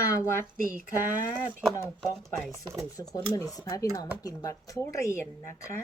สวัสดีค่ะ พี่น้องป้องไปสุขุสุคนมือหนี้สิพาพี่น้องมากินบักทุเรียนนะคะ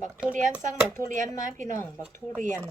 บักทุเรียนสั่งบักทุเรียนมาพี่น้องบักทุเรียน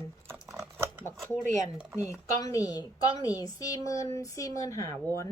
บักทุเรียนนี่กล้องนี่กล้องนี่สี่หมื่นสี่หมื่นหาวอน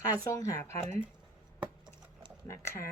ค่าส่งหาพันนะคะ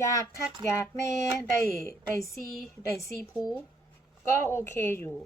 อยากคักอยากแน่ได้ได้ซีได้ซีภูก็โอเคอยู่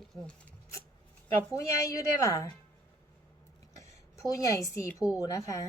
กับผู้ใหญ่อยู่ได้ล่ะ ผู้ใหญ่สี่ภูนะคะ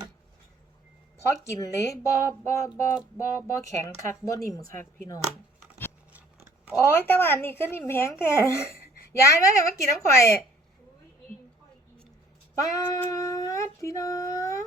เพอกินเลยบ่บ่บ่บ่บ่แข็งคักบ่นิ่มคักพี่น้อง โอ้ยแต่ว่าอันนี้ก็นิ่มแห้งแท้ยายมาแต่มากินน้ำข่อยป้าดพี่น้อง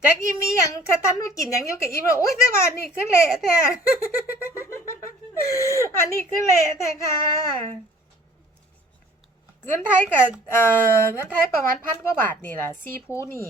แจ็คอีมีอย่างกระทันมากินอย่างอยู่กับอีมาโอ้ยแต่ว่าอันนี้คือเละแท้อันนี้คือเละแท้ค่ะ เงินไทยกับเอ่อเงินไทยประมาณพันกว่าบาทนี่แหละซีพูนี่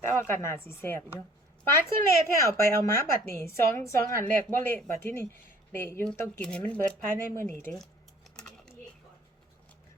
แต่ว่ากันนาสีแสบอยู่ปลาคือเละแท้เอาไปเอามาบัดนี่สองสองอันแรกบ่เละบัดที่นี่เละอยู่ต้องกินให้มันเบิดภายในมื้อนี้เด้อ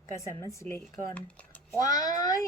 กระสันมันสิเละก่อนว้าย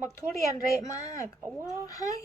บักทุเรียนเละมากว้าย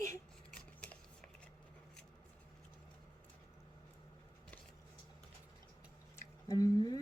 อื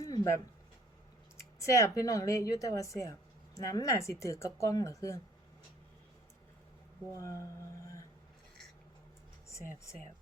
มแบบ ซ่บพี่น้องเละยู่แต่ว่าแซ่บน้ำหนาสิถือกับกล้องเหรอเครื่องว้าแซ่บแซ่บ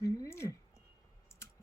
อืม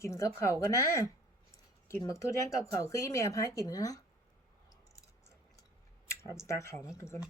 กินกับเขาก็นะ กินบักทุเรียนกับเขาคืออีเมียพากินนะเอาตาเขามากินกัน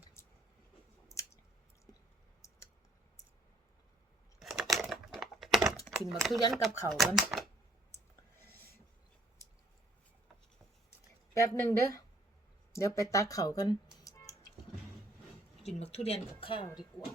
กินบักทุเรียนกับเขาวกันแป๊บหนึ่งเด้อเดี๋ยวไปตักเขาวกัน กินบักทุเรียนกับข้าวดีกว่า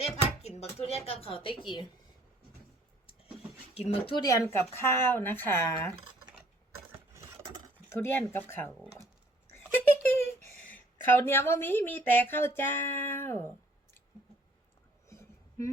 ได้พักกินบักทุเรียนกับข้าวเต้กี่กินบักทุเรียนกับข้าวนะคะ ทุเรียนกับข้าวข้าวเหนียว่ามีมีแต่ข้าวเจ้า อื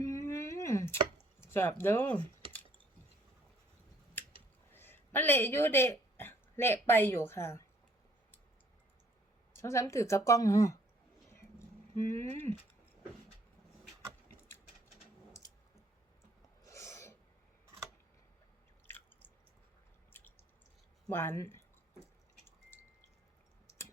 มแซ่บด้อมันเละอยู่เดะเละไปอยู่ค่ะต้องซ้ำถือกับกล้องเนาะอืม หวาน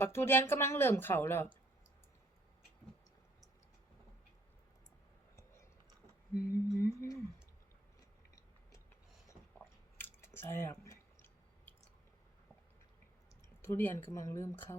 บักทุเรียนกำลังเริ่มเขาแล้วอืมใช่ครับทุเรียนกำลังเริ่มเข้า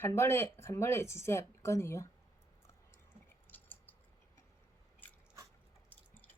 ขันบ่เละขันบ่เละสิแซ่บก็หนีอะ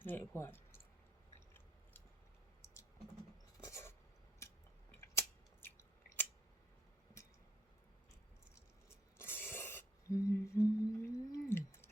เละกว่า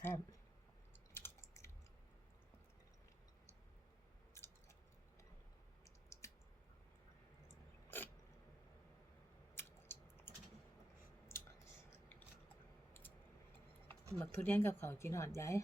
ครับหมักทุเรียนกับเขาวกินหอดย้าย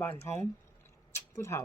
บ้านห้องผู้เฒ่า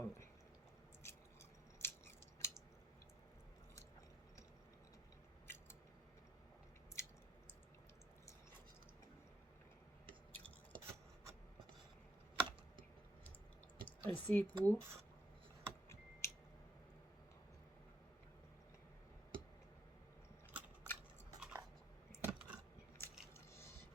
ซีกู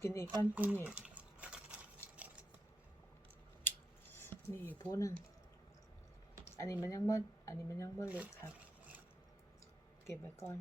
กินอีกก้อนพูนี่นี่อีกพูหนึงอันนี้มันยังบ่อันนี้มันยังบ่เล็กครับ เก็บไว้ก่อน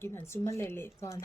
กินอันซุ่มมันเละๆก่อน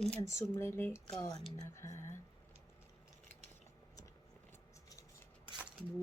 กินอันซุ่มเละๆก่อนนะคะ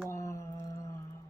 ว้าว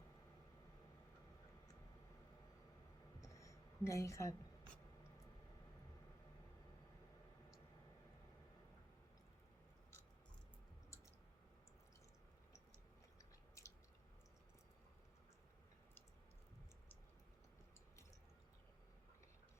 ไงครับ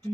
บั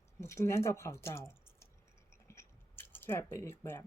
กทุ เรียงกับข้าวเจ้าแบบไปอีกแบบ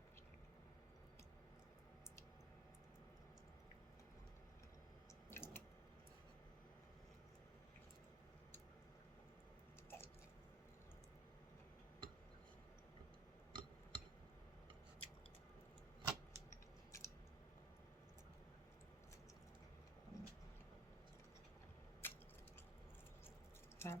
ครับ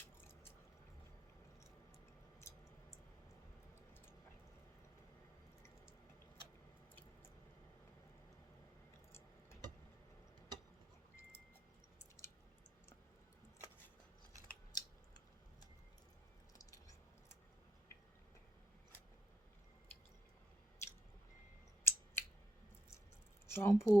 สองผู้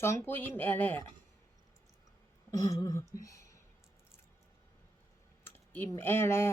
สองผู้ยิ้มแอร์แหละ อิ่มแอร์แหละ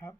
ครับ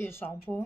อีกสองผู้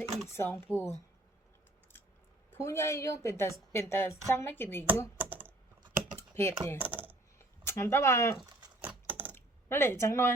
และอีกสองผู้ผู้ใหญ่ยุ่งเป็นแต่เป็นแต่สั่งไม่กินอีกยุ่งเผ็ดเนี่ยมันตะวันแล้วเละจังหน่อย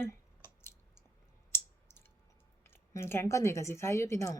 มันแข็งก็หนีกับสิค้ายอยู่พี่น้อง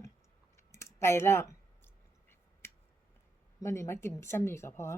ไปแล้วมันนี่มากินซ้ำนี่ก็พอ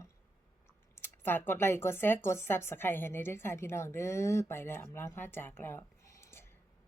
ฝากกดไลค์กดแชร์กดซับสไครต์ให้ในด้วยค่ะพี่น้องเด้อไปแล้วอำลาพาจากแล้ว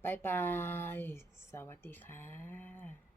บายบาย สวัสดีค่ะ